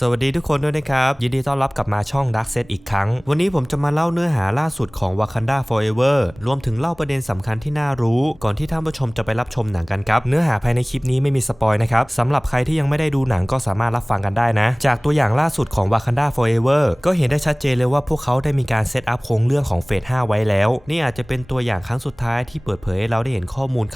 สวัสดีทุกคนด้วยนะครับ ยินดีต้อนรับกลับมาช่อง Dark Set อีกครั้ง วันนี้ผมจะมาเล่าเนื้อหาล่าสุดของ Wakanda Forever รวมถึงเล่าประเด็นสำคัญที่น่ารู้ ก่อนที่ท่านผู้ชมจะไปรับชมหนังกันครับ เนื้อหาภายในคลิปนี้ไม่มีสปอยนะครับสำหรับใครที่ยังไม่ได้ดูหนังก็สามารถรับฟังกันได้นะ จากตัวอย่างล่าสุดของ Wakanda Forever ก็เห็นได้ชัดเจนเลยว่าพวกเขาได้มีการเซตอัพโครงเรื่องของเฟส5ไว้แล้ว นี่อาจจะเป็นตัวอย่างครั้งสุดท้ายที่เปิดเผยให้เราได้เห็นข้อมูล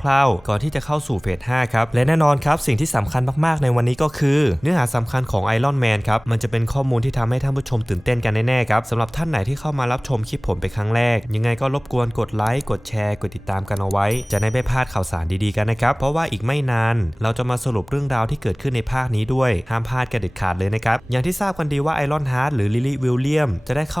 คร่าวๆ ก่อนที่จะเข้าสู่เฟส5ครับและแน่นอนครับสิ่งที่สำคัญมากๆในวันนี้ก็คือ เนื้อหาสำคัญของ Iron Man ครับ มันจะเป็นข้อมูลที่ทำให้ท่านผู้ชมตื่นเต้นกันแน่ๆครับสำหรับท่านไหนที่เข้ามารับชมคลิปผมเป็นครั้งแรก ยังไงก็รบกวนกดไลค์ กดแชร์ กดติดตามกันเอาไว้ จะได้ไม่พลาดข่าวสารดีๆกันนะครับ เพราะว่าอีกไม่นาน เราจะมาสรุปเรื่องราวที่เกิดขึ้นในภาคนี้ด้วย ห้ามพลาดกันเด็ดขาดเลยนะครับ อย่างที่ทราบกันดีว่าไอรอนฮาร์ดหรือลิลี่วิลเลียมจะได้เข้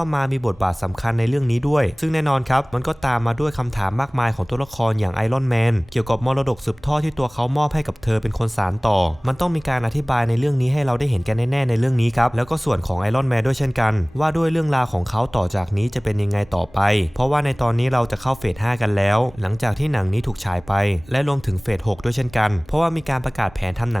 ามามีบทบาทสำคัญในเรื่องนี้ด้วย ซึ่งแน่นอนครับ มันก็ตามมาด้วยคำถามมากมายของตัวละครอย่างไอรอนแมนเกี่ยวกับมรดกสืบทอดที่ตัวเขามอบให้กับเธอเป็นคนสานต่อ มันต้องมีการอธิบายในเรื่องนี้ให้เราได้เห็นกันแน่ในเรื่องนี้ครับ แล้วก็ส่วนของไอรอนแมนด้วยเช่นกัน ว่าด้วยเรื่องราวของเขาต่อจากนี้จะเป็นยังไงต่อไป เพราะว่าในตอนนี้เราจะเข้าเฟส 5 กันแล้ว หลังจากที่หนังนี้ถูกฉายไป และรวมถึงเฟส 6 ด้วยเช่นกัน เพราะว่ามีการประกาศแผนทำหนั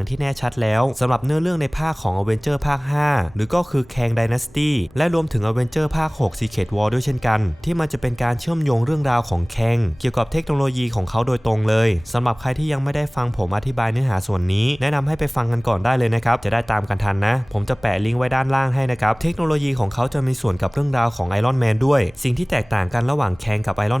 งที่แน่ชัดแล้วสำหรับเนื้อเรื่องในภาคของ a v e n g e r ภาค 5 หรือก็คือ Kang Dynasty และรวมถึง a v e n g e r ภาค6 Secret War ด้วยเช่นกัน ที่มันจะเป็นการเชื่อมโยงเรื่องราวของแคงเกี่ยวกับเทคโนโลยีของเขาโดยตรงเลยสำหรับใครที่ยังไม่ได้ฟังผมอธิบายเนื้อหาส่วนนี้ แนะนำให้ไปฟังกันก่อนได้เลยนะครับจะได้ตามกันทันนะผมจะแปะลิงก์ไว้ด้านล่างให้นะครับเทคโนโลยีของเขาจะมีส่วนกับเรื่องราวของไอรอนแมนด้วย สิ่งที่แตกต่างกันระหว่างแคงกับไอรอ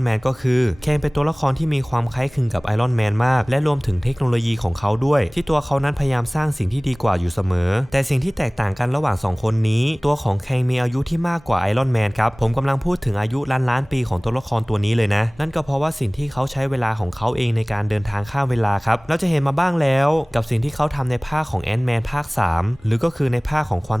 นแมนก็คือแคงเป็นตัวละครที่มีความคล้ายคลึงกับไอรอนแมนมาก และรวมถึงเทคโนโลยีของเขาด้วย ที่ตัวเขานั้นพยายามสร้างสิ่งที่ดีกว่าอยู่เสมอ แต่สิ่งที่แตกต่างกันระหว่างสองคนนี้ ตัวของแคงมีอายุที่มากกว่าไอรอนแมนครับผมกำลังพูดถึงอายุล้านล้านปีของตัวละครตัวนี้เลยนะ นั่นก็เพราะว่าสิ่งที่เขาใช้เวลาของเขาเองในการเดินทางข้ามเวลาครับเราจะเห็นมาบ้างแล้ว กับสิ่งที่เขาทำในภาคของแอนด์แมนภาค 3 หรือก็คือในภาคของควอน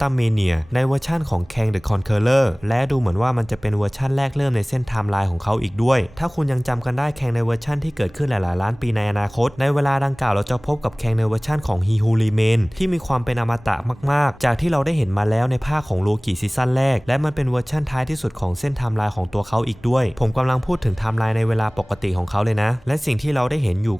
ตัมเมเนียในเวอร์ชั่นของแคงเดอะคอนเคอร์เลอร์และดูเหมือนว่ามันจะเป็นเวอร์ชั่นแรกเริ่มในเส้นไทม์ไลน์ของเขาอีกด้วย ถ้าคุณยังจำกันได้แคงในเวอร์ชั่นที่เกิดขึ้นหลายๆล้านปีในอนาคต ในเวลาดังกล่าวเราจะพบกับแคงในเวอร์ชั่นของฮีฮูรีเมนที่มีความเป็นอมตะมาก ๆ จากที่เราได้เห็นมาแล้วในภาคของโลกิซีซั่นแรก และมันเป็นเวอร์ชั่นท้ายที่สุดของเส้นไทม์ไลน์ของตัวเขาอีกด้วย ผมกำลังพูดถึงไทม์ไลน์ในเวลาปกติของเขาเลยนะ และสิ่งที่เราได้เห็นอยู่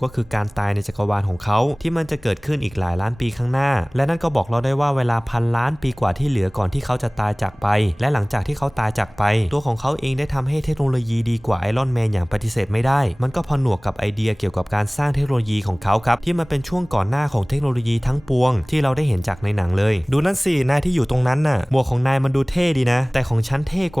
ก็คือการตายในจักรวาลของเขา ที่มันจะเกิดขึ้นอีกหลายล้านปีข้างหน้า และนั่นก็บอกเราได้ว่าเวลาพันล้านปีกว่าที่เหลือก่อนที่เขาจะตายจากไป และหลังจากที่เขาตายจากไป ตัวของเขาเองได้ทำให้เทคโนโลยีดีกว่าไอรอนแมนอย่างปฏิเสธไม่ได้ มันก็ผนวกกับไอเดียเกี่ยวกับการสร้างเทคโนโลยีของเขาครับ ที่มันเป็นช่วงก่อนหน้าของเทคโนโลยีทั้งปวง ที่เราได้เห็นจากในหนังเลย ดูนั่นสินายที่อยู่ตรงนั้นน่ะหมวกของนายมันดูเท่ดีนะ แต่ของฉันเท่ก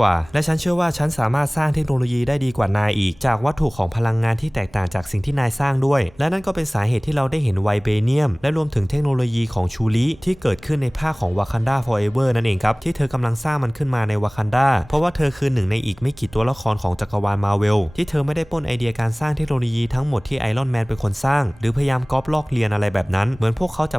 ว่า และฉันเชื่อว่าฉันสามารถสร้างเทคโนโลยีได้ดีกว่านายอีก จากวัตถุของพลังงานที่แตกต่างจากสิ่งที่นายสร้างด้วย และนั่นก็เป็นสาเหตุที่เราได้เห็นไวเบเนียม และรวมถึงเทคโนโลยีของชูริที่เกิดขึ้นในภาคของ Wakanda Forever นั่นเองครับ ที่เธอกำลังสร้างมันขึ้นมาใน Wakanda เพราะว่าเธอคือหนึ่งในอีกไม่กี่ตัวละครของจักรวาลมาเวลที่เธอไม่ได้ป้นไอเดียการสร้างเทคโนโลยีทั้งหมดที่ไอรอนแมนเป็นคนสร้าง หรือพยายามก๊อปลอกเลียนอะไรแบบนั้น เหมือนพวกเขาจะ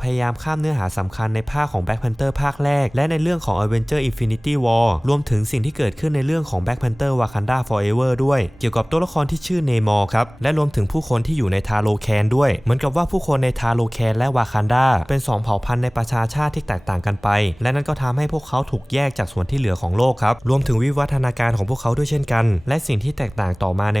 พยายามข้ามเนื้อหาสำคัญในภาคของ Black Panther ภาคแรก และในเรื่องของ Avenger Infinity War รวมถึงสิ่งที่เกิดขึ้นในเรื่องของ Black Panther Wakanda Forever ด้วย เกี่ยวกับตัวละครที่ชื่อเนมอร์ครับและรวมถึงผู้คนที่อยู่ในทาโลแคนด้วย เหมือนกับว่าผู้คนในทาโลแคนและวาคันดาเป็นสองเผ่าพันธุ์ในประชาชาติที่แตกต่างกันไป และนั่นก็ทำให้พวกเขาถูกแยกจากส่วนที่เหลือของโลกครับ รวมถึงวิวัฒนาการของพวกเขาด้วยเช่นกัน และสิ่งที่แตกต่างต่อมาใน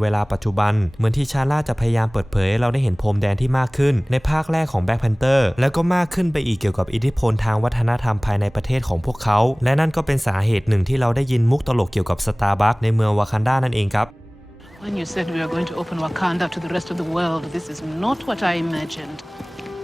เวลาปัจจุบัน เหมือนที่ชาร่าจะพยายามเปิดเผยให้เราได้เห็นพรมแดนที่มากขึ้น ในภาคแรกของแบ็คแพนเตอร์แล้วก็มากขึ้นไปอีกเกี่ยวกับอิทธิพลทางวัฒนธรรมภายในประเทศของพวกเขา และนั่นก็เป็นสาเหตุหนึ่งที่เราได้ยินมุกตลกเกี่ยวกับสตาร์บัคในเมืองวากันดานั่นเองครับ When you said we are going to open Wakanda to the rest of the world, this is not what I imagined.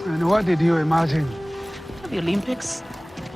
And what did you imagine? The Olympics,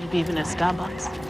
maybe even a Starbucks.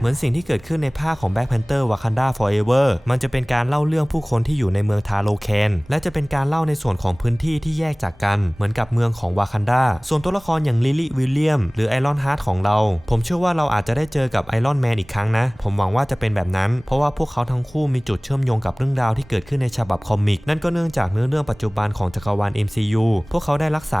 เหมือนสิ่งที่เกิดขึ้นในภาคของ Black Panther Wakanda Forever มันจะเป็นการเล่าเรื่องผู้คนที่อยู่ในเมืองทาโลแคนและจะเป็นการเล่าในส่วนของพื้นที่ที่แยกจากกัน เหมือนกับเมืองของวากันดาส่วนตัวละครอย่างลิลี่วิลเลียมหรือไอรอนฮาร์ดของเรา ผมเชื่อว่าเราอาจจะได้เจอกับไอรอนแมนอีกครั้งนะ ผมหวังว่าจะเป็นแบบนั้น เพราะว่าพวกเขาทั้งคู่มีจุดเชื่อมโยงกับเรื่องราวที่เกิดขึ้นในฉบับคอมิก นั่นก็เนื่องจากเนื้อเรื่องปัจจุบันของจักรวาล MCU พวกเขาได้รักษา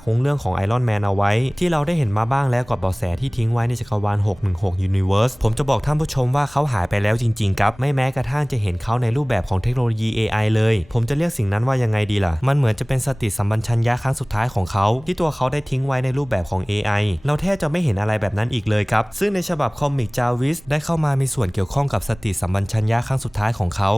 โครงเรื่องของไอรอนแมนเอาไว้ ที่เราได้เห็นมาบ้างแล้วกับเบาะแสที่ทิ้งไว้ในจักรวาล 616 Universe ผมจะบอกท่านผู้ชมว่าเขาหายไปแล้วจริงๆครับไม่แม้กระทั่งจะเห็นเขาในรูปแบบของเทคโนโลยี AI เลย ผมจะเรียกสิ่งนั้นว่ายังไงดีล่ะ มันเหมือนจะเป็นสติสัมปชัญญะครั้งสุดท้ายของเขา ที่ตัวเขาได้ทิ้งไว้ในรูปแบบของ AI เราแทบจะไม่เห็นอะไรแบบนั้นอีกเลยครับ ซึ่งในฉบับคอมิกจาวิสได้เข้ามามีส่วนเกี่ยวข้องกับสติสัมปชัญญะครั้งสุดท้ายของเขา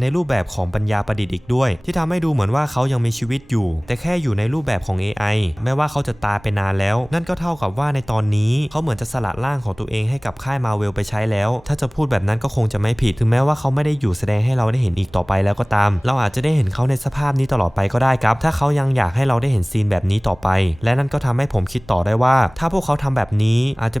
ในรูปแบบของปัญญาประดิษฐ์อีกด้วย ที่ทำให้ดูเหมือนว่าเขายังมีชีวิตอยู่ แต่แค่อยู่ในรูปแบบของ AI แม้ว่าเขาจะตายไปนานแล้ว นั่นก็เท่ากับว่าในตอนนี้เขาเหมือนจะสละร่างของตัวเองให้กับค่ายมาเวลไปใช้แล้วถ้าจะพูดแบบนั้นก็คงจะไม่ผิด ถึงแม้ว่าเขาไม่ได้อยู่แสดงให้เราได้เห็นอีกต่อไปแล้วก็ตาม เราอาจจะได้เห็นเขาในสภาพนี้ตลอดไปก็ได้ครับ ถ้าเขายังอยากให้เราได้เห็นซีนแบบนี้ต่อไป และนั่นก็ทำให้ผมคิดต่อได้ว่า ถ้าพวกเขาทำแบบนี้อาจจะ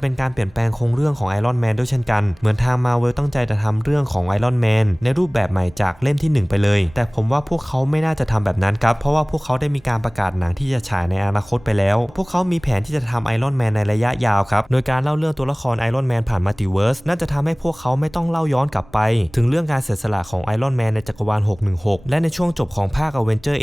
เป็นการเปลี่ยนแปลงโครงเรื่องของไอรอนแมนด้วยเช่นกัน เหมือนทางมาเวลตั้งใจจะทำเรื่องของไอรอนแมนในรูปแบบใหม่จากเล่มที่หนึ่งไปเลย แต่ผมว่าพวกเขาไม่น่าจะทำแบบนั้นครับ เพราะว่าพวกเขาได้มีการประกาศหนังที่จะฉายในอนาคตไปแล้ว พวกเขามีแผนที่จะทำไอรอนแมนในระยะยาวครับ โดยการเล่าเรื่องตัวละครไอรอนแมนผ่านมัลติเวิร์สน่าจะทำให้พวกเขาไม่ต้องเล่าย้อนกลับไป ถึงเรื่องการเสียสละของไอรอนแมนในจักรวาล 616 และในช่วงจบของภาค a v e n g e r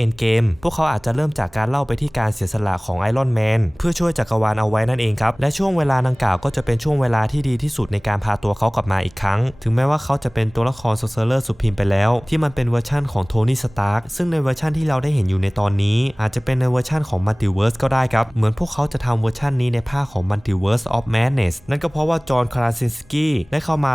Endgame พวกเขาอาจจะเริ่มจากการเล่าไปที่การเสียสละของไอรอนแมนเพื่อช่วยจักรวาลเอาไว้นั่นเองครับ และช่วงเวลาดังกล่าวก็จะเป็นช่วงเวลาที่ดีที่สุดในการพาตัวเขากลับมาอีกครั้ง ถึงแม้ว่าเขาจะเป็นตัวละครโซเซอร์สุพิมไปแล้ว ที่มันเป็นเวอร์ชั่นของโทนี่สตาร์กซึ่งในเวอร์ชั่นที่เราได้เห็นอยู่ในตอนนี้ อาจจะเป็นในเวอร์ชั่นของมัลติเวิร์สก็ได้ครับ เหมือนพวกเขาจะทำเวอร์ชันนี้ในภาคของ Multiverse of Madness นั่นก็เพราะว่าจอห์นคราซินสกี้ได้เข้ามา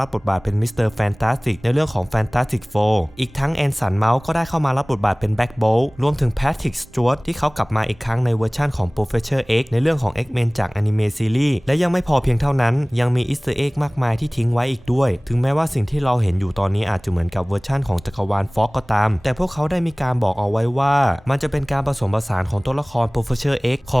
รับบทบาทเป็นมิสเตอร์แฟนตาสติกในเรื่องของ Fantastic Four อีกทั้งแอนสันเมาส์ก็ได้เข้ามารับบทบาทเป็นแบ็กโบลรวมถึงแพทริกสจวตที่เขากลับมาอีกครั้งในเวอร์ชันของ Professor X ในเรื่องของ X-Men จากอนิเมะซีรีส์และยังไม่พอเพียงเท่านั้นยังมีอีสเตอร์เอ็กมากมายที่ทิ้งไว้อีกด้วย ถึงแม้ว่าสิ่งที่เราเห็นอยู่ตอนนี้อาจจะเหมือนกับเวอร์ชันของจักรวาลฟ็อกก็ตาม แต่พวกเขาได้มีการบอกเอาไว้ว่า มันจะเป็นการผสมผสานของตัวละคร Professor X ขอ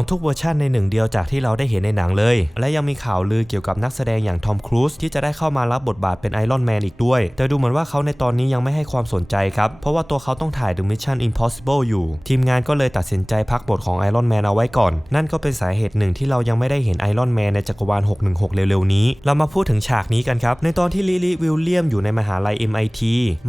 งทุกเวอร์ชันในหนึ่งเดียวจากที่เราได้เห็นในหนังเลย และยังมีข่าวลือเกี่ยวกับนักแสดงอย่างทอมครูซที่จะได้เข้ามารับบทบาทเป็นไอรอนแมนอีกด้วย แต่ดูเหมือนว่าเขาในตอนนี้ยังไม่ให้ความสนใจครับ เพราะว่าตัวเขาต้องถ่าย The Mission Impossible อยู่ ทีมงานก็เลยตัดสินใจพักบทของไอรอนแมนเอาไว้ก่อน นั่นก็เป็นสาเหตุหนึ่งที่เรายังไม่ได้เห็นไอรอนแมนในจักรวาล 616 เร็วๆ นี้ เรามาพูดถึงฉากนี้กันครับ ในตอนที่ลิลี่วิลเลียมอยู่ในมหาลัย MIT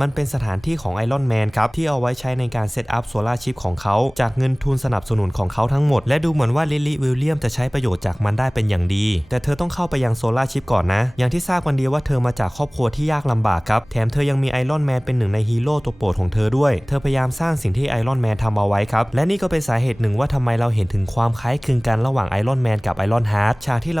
มันเป็นสถานที่ของไอรอนแมนครับที่เอาไว้ใช้ในการเซตอัพโซลาร์ชิปของเขาจากเงินทุนสนับสนุนของเขาทั้งหมด และดูเหมือนว่าลิลี่วิลเลียมจะใช้ประโยชน์จากมันได้เป็นอย่างดี แต่เธอต้องเข้าไปยังโซลาร์ชิปก่อนนะ อย่างที่ทราบกันดีว่าเธอมาจากครอบครัวที่ยากลำบากครับ แถมเธอยังมีไอรอนแมนเป็นหนึ่งในฮีโร่ตัวโปรดของเธอด้วย เธอพยายามสร้างสิ่งที่ไอรอนแมนทำเอาไว้ครับ และนี่ก็เป็นสาเหตุหนึ่งว่าทำไมเราเห็นถึงความคล้ายคลึงกันระหว่างไอรอนแมนกับไอรอนฮาร์ดฉากที่เ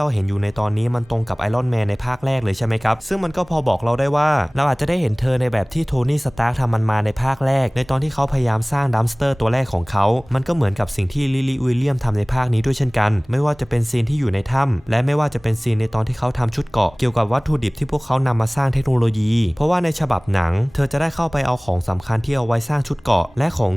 ราเห็นอยู่ในตอนนี้มันตรงกับไอรอนแมนในภาคแรกเลยใช่ไหมครับ ซึ่งมันก็พอบอกเราได้ว่า เราอาจจะได้เห็นเธอในแบบที่โทนี่สตาร์กทำมันมาในภาคแรก ในตอนที่เขาพยายามสร้างดัมสเตอร์ตัวแรกของเขา มันก็เหมือนกับสิ่งที่ลิลี่วิลเลียมทำในภาคนี้ด้วยเช่นกัน ไม่ว่าจะเป็นซีนที่อยู่ในถ้ำและไม่ว่าจะเป็นซีนในตอนที่เขาทำชุดเกาะเกี่ยวกับวัตถุดิบที่พวกเขานำมาสร้างเทคโนโลยี เพราะว่าในฉบับหนัง เธอจะได้เข้าไปเอาของสำคัญที่เอาไว้สร้างชุดเกาะ และของ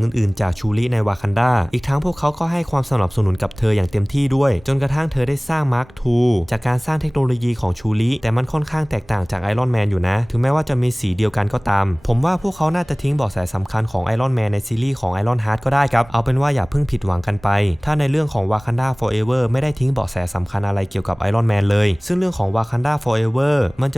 อื่นๆ จากชูริในวากันดา อีกทั้งพวกเขาก็ให้ความสนับสนุนกับเธออย่างเต็มที่ด้วย จนกระทั่งเธอได้สร้างมาร์คทูจากการสร้างเทคโนโลยีของชูริแต่มันค่อนข้างแตกต่างจากไอรอนแมนอยู่นะ ถึงแม้ว่าจะมีสีเดียวกันก็ตาม ผมว่าพวกเขาน่าจะทิ้งเบาะแสสำคัญของไอรอนแมนในซีรีส์ของไอรอนฮาร์ดก็ได้ครับเอาเป็นว่าอย่าเพิ่งผิดหวังกันไป ถ้าในเรื่องของ Wakanda Forever ไม่ได้ทิ้งเบาะแสสำคัญอะไรเกี่ยวกับไอรอนแมนเลย ซึ่งเรื่องของ Wakanda Forever มันจ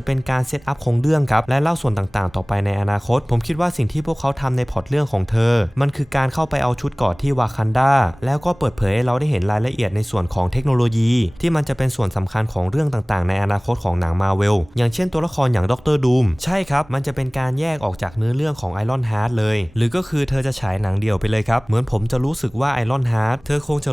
ะเป็นการเซตอัพโครงเรื่องครับและเล่าส่วนต่างๆ ต่อไปในอนาคต ผมคิดว่าสิ่งที่พวกเขาทำในพล็อตเรื่องของเธอ มันคือการเข้าไปเอาชุดกราะที่วากันดาแล้วก็เปิดเผยให้เราได้เห็นรายละเอียดในส่วนของเทคโนโลยี ที่มันจะเป็นส่วนสำคัญของเรื่องต่างๆ ในอนาคตของหนังมาเวลอย่างเช่นตัวละครอย่างด็อกเตอร์ดูมใช่ครับ มันจะเป็นการแยกออกจากเนื้อเรื่องของไอรอนฮาร์ดเลย หรือก็คือเธอจะฉายหนังเดี่ยวไปเลยครับ เหมือนผมจะรู้สึกว่าไอรอนฮาร์ดเธอคงจะ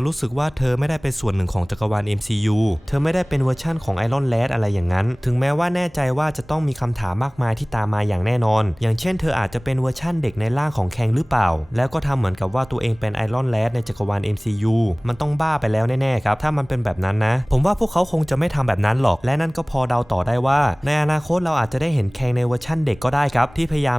รู้สึกว่าเธอไม่ได้เป็นส่วนหนึ่งของจักรวาล MCU เธอไม่ได้เป็นเวอร์ชั่นของไอรอนแลดอะไรอย่างนั้น ถึงแม้ว่าแน่่ใจว่าจะต้องมีคำถามมากมายที่ตามมาอย่างแน่นอน อย่างเช่นเธออาจจะเป็นเวอร์ชั่นเด็กในร่างของแคงหรือเปล่า แล้วก็ทำเหมือนกับว่าตัวเองเป็นไอรอนแลดในจักรวาล MCU มันต้องบ้าไปแล้วแน่ๆครับ ถ้ามันเป็นแบบนั้นนะ ผมว่าพวกเขาคงจะไม่ทำแบบนั้นหรอก และนั่นก็พอเดาต่อได้ว่า ในอนาคตเราอาจจะได้เห็นแคงในเวอร์ชั่นเด็กก็ได้ครับ ที่พยายาม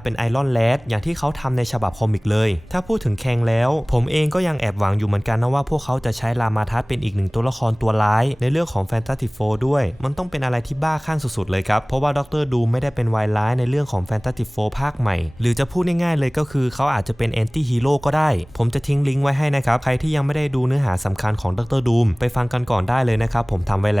เป็นไอรอนแลดอย่างที่เขาทำในฉบับคอมิกเลย ถ้าพูดถึงแคงแล้ว ผมเองก็ยังแอบหวังอยู่เหมือนกันนะว่าพวกเขาจะใช้รามาทัสเป็นอีกหนึ่งตัวละครตัวร้าย ในเรื่องของแฟนตาซีโฟด้วย มันต้องเป็นอะไรที่บ้าข้างสุดๆเลยครับเพราะว่าด็อกเตอร์ดูไม่ได้เป็นวายร้ายในเรื่องของแฟนตาซีโฟภาคใหม่ หรือจะพูดง่ายๆเลยก็คือเขาอาจจะเป็นแอนตี้ฮีโร่ก็ได้ ผมจะทิ้งลิงก์ไว้ให้นะครับ ใครที่ยังไม่ได้ดูเนื้อหาสำคัญของด็อกเตอร์ดูมไปฟังกันก่อนได้เลยนะครับผมทำไว้แ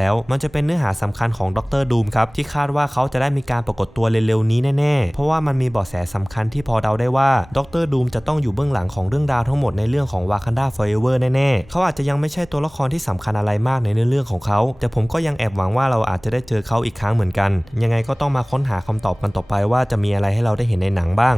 ล้ว มันจะเป็นเนื้อหาสำคัญของด็อกเตอร์ดูมครับที่คาดว่าเขาจะได้มีการปรากฏตัวเร็วๆนี้แน่ๆ เพราะว่ามันมีเบาะแสสำคัญที่พอเดาได้ว่าด็อกเตอร์ดูมจะต้องอยู่เบื้องหลังของเรื่องราวทั้งหมดในเรื่องของ Wakanda Forever แน่ๆเขาอาจจะยังไม่ใช่ตัวละครที่สำคัญอะไรมากในเนื้อเรื่องของเขา แต่ผมก็ยังแอบหวังว่าเราอาจจะได้เจอเขาอีกครั้งเหมือนกันยังไงก็ต้องมาค้นหาคำตอบกันต่อไปว่าจะมีอะไรให้เราได้เห็นในหนังบ้าง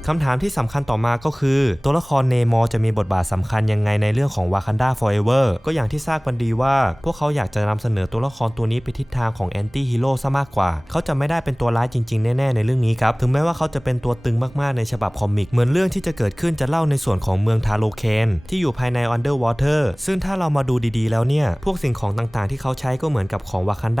คำถามที่สำคัญต่อมาก็คือ ตัวละครเนมอร์จะมีบทบาทสำคัญยังไงในเรื่องของ Wakanda Forever ก็อย่างที่ทราบกันดีว่า พวกเขาอยากจะนำเสนอตัวละครตัวนี้ไปทิศทางของแอนตี้ฮีโร่ซะมากกว่า เขาจะไม่ได้เป็นตัวร้ายจริงๆ แน่ๆ ในเรื่องนี้ครับ ถึงแม้ว่าเขาจะเป็นตัวตึงมากๆ ในฉบับคอมิก เหมือนเรื่องที่จะเกิดขึ้นจะเล่าในส่วนของเมืองทาโลเคนที่อยู่ภายใน Underwater ซึ่งถ้าเรามาดูดีๆ แล้วเนี่ย พวกสิ่งของต่างๆ ที่เขาใช้ก็เหมือนกับของวากันด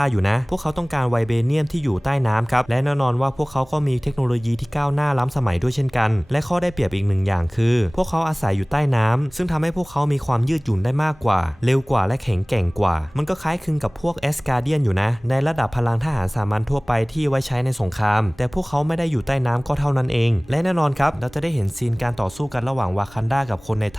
าอยู่นะ พวกเขาต้องการไวเบเนียมที่อยู่ใต้น้ำครับ และแน่นอนว่าพวกเขาก็มีเทคโนโลยีที่ก้าวหน้าล้ำสมัยด้วยเช่นกัน และข้อได้เปรียบอีกหนึ่งอย่างคือ พวกเขาอาศัยอยู่ใต้น้ำซึ่งทำให้พวกเขามีความยืดหยุ่นได้มากกว่า เร็วกว่าและแข็งแกร่งกว่า มันก็คล้ายคลึงกับพวกเอสการเดียนอยู่นะ ในระดับพลังทหารสามัญทั่วไปที่ไว้ใช้ในสงคราม แต่พวกเขาไม่ได้อยู่ใต้น้ำก็เท่านั้นเอง และแน่นอนครับเราจะได้เห็นซีนการต่อสู้กันระหว่างวากันดากับคนในท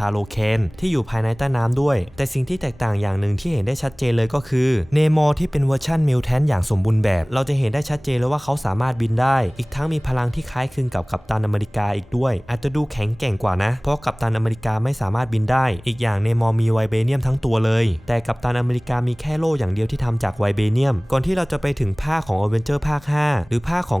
าโลเคนที่อยู่ภายในใต้น้ำด้วย แต่สิ่งที่แตกต่างอย่างหนึ่งที่เห็นได้ชัดเจนเลยก็คือเนมอร์ที่เป็นเวอร์ชันมิวแทนอย่างสมบูรณ์แบบ เราจะเห็นได้ชัดเจนเลยว่าเขาสามารถบินได้ อีกทั้งมีพลังที่คล้ายคลึงกับกัปตันอเมริกาอีกด้วย อาจจะดูแข็งแกร่งกว่านะ เพราะกัปตันอเมริกาไม่สามารถบินได้ อีกอย่างเนมอมีไวเบเนียมทั้งตัวเลย แต่กัปตันอเมริกามีแค่โล่อย่างเดียวที่ทำจากไวเบเนียม ก่อนที่เราจะไปถึงภาคของอเวนเจอร์ภาค 5 หรือภาคของ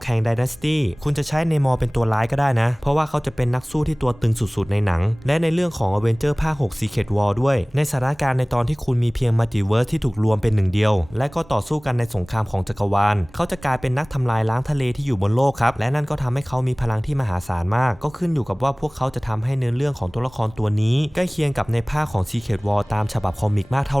แคง d ด n สตี้คุณจะใช้เนมอเป็นตัวร้ายก็ได้นะ เพราะว่าเขาจะเป็นนักสู้ที่ตัวตึงสุดๆในหนัง และในเรื่องของอเวนเจอร์ภาค6 Secret War ด้วย ในสถานการณ์ในตอนที่คุณมีเพียงมัลติเวิร์สที่ถูกรวมเป็นหนึ่งเดียว และก็ต่อสู้กันในสงครามของจักรวาล เขาจะกลายเป็นนักทำลายล้างทะเลที่อยู่บนโลกครับและนั่นก็ทำให้เขามีพลังที่มหาศาลมาก ก็ขึ้นอยู่กับว่าพวกเขาจะทำให้เนื้อเรื่องของตัวละครตัวนี้ ใกล้เคียงกับในภาคของ Secret War ตามฉบับคอมิกมากเท่า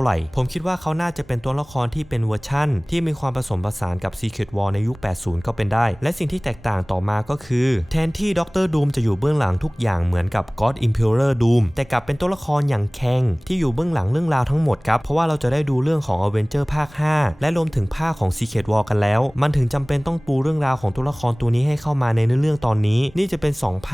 ไหร่ ผมคิดว่าเขาน่าจะเป็นตัวละครที่เป็นเวอร์ชั่น ที่มีความผสมผสานกับ Secret War ในยุค 80 ก็เป็นได้ และสิ่งที่แตกต่างต่อมาก็คือ แทนที่ด็อกเตอร์ดูมจะอยู่เบื้องหลังทุกอย่างเหมือนกับ God Emperor Doom แต่กลับเป็นตัวละครอย่างแคงที่อยู่เบื้องหลังเรื่องราวทั้งหมดครับเพราะว่าเราจะได้ดูเรื่องของ Avenger ภาค 5 และรวมถึงภาคของ Secret War กันแล้ว มันถึงจำเป็นต้องปูเรื่องราวของตัวละครตัวนี้ให้เข้ามาในเนื้อเรื่องตอนนี้ นี่จะเป็น็น 2 ภ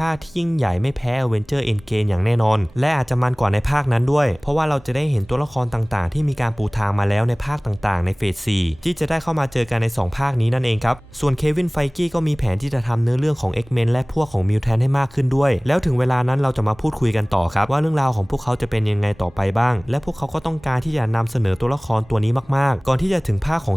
าคที่ยิ่งใหญ่ไม่แพ้ Avenger Endgame อย่างแน่นอน และอาจจะมันกว่าในภาคนั้นด้วย เพราะว่าเราจะได้เห็นตัวละครต่างๆ ที่มีการปูทางมาแล้วในภาคต่างๆ ในเฟส 4 ที่จะได้เข้ามาเจอกันใน 2 ภาคนี้นั่นเองครับ ส่วนเควินไฟกี้ก็มีแผนที่จะทำเนื้อเรื่องของ X-Men และพวกของมิวแทนให้มากขึ้นด้วย แล้วถึงเวลานั้นเราจะมาพูดคุยกันต่อครับว่าเรื่องราวของพวกเขาจะเป็นยังไงต่อไปบ้าง และพวกเขาก็ต้องการที่จะนำเสนอตัวละครตัวนี้มากๆ ก่อนที่จะถึงภาคของ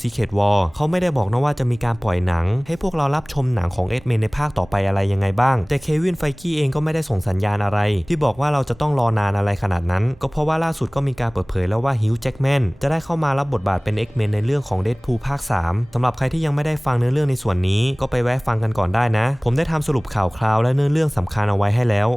Secret War เขาไม่ได้บอกนะว่าจะมีการปล่อยหนัง ให้พวกเรารับชมหนังของ X-Men ในภาคต่อไปอะไรยังไงบ้างแต่เควินไฟกี้เองก็ไม่ได้ส่งสัญญาณอะไร ที่บอกว่าเราจะต้องรอนานอะไรขนาดนั้น ก็เพราะว่าล่าสุดก็มีการเปิดเผยแล้วว่าฮิวจ์แจ็กแมนจะได้เข้ามารับบทบาทเป็น X-Men ในเรื่องของ Deadpool ภาค 3สำหรับใครที่ยังไม่ได้ฟังเนื้อเรื่องในส่วนนี้ก็ไปแวะฟังกันก่อนได้นะ ผมได้ทำสรุปข่าวคราวและเนื้อเรื่องสำคัญเอาไว้ให้แล้ว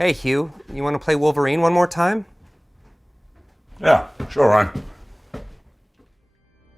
Hey, Hugh, you want to play Wolverine one more time? Yeah, sure, Ryan.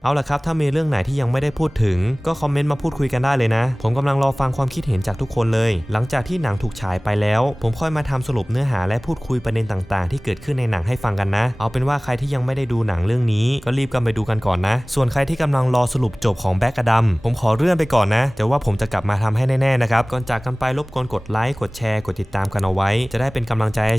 เอาละครับ ถ้ามีเรื่องไหนที่ยังไม่ได้พูดถึง ก็คอมเมนต์มาพูดคุยกันได้เลยนะ ผมกำลังรอฟังความคิดเห็นจากทุกคนเลย หลังจากที่หนังถูกฉายไปแล้ว ผมค่อยมาทำสรุปเนื้อหาและพูดคุยประเด็นต่างๆ ที่เกิดขึ้นในหนังให้ฟังกันนะ เอาเป็นว่าใครที่ยังไม่ได้ดูหนังเรื่องนี้ ก็รีบกันไปดูกันก่อนนะ ส่วนใครที่กำลังรอสรุปจบของแบ็กอดัมผมขอเลื่อนไปก่อนนะแต่ว่าผมจะกลับมาทำให้แน่ๆนะครับก่อนจากกันไปรบกวนกดไลค์กดแชร์กดติดตามกันเอาไว้ จะได้เป็นกำลังใจให้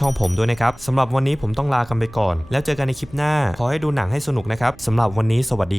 ช่องผมด้วยนะครับสำหรับวันนี้ผมต้องลากันไปก่อน แล้วเจอกันในคลิปหน้าขอให้ดูหนังให้สนุกนะครับสำหรับวันนี้สวัสดี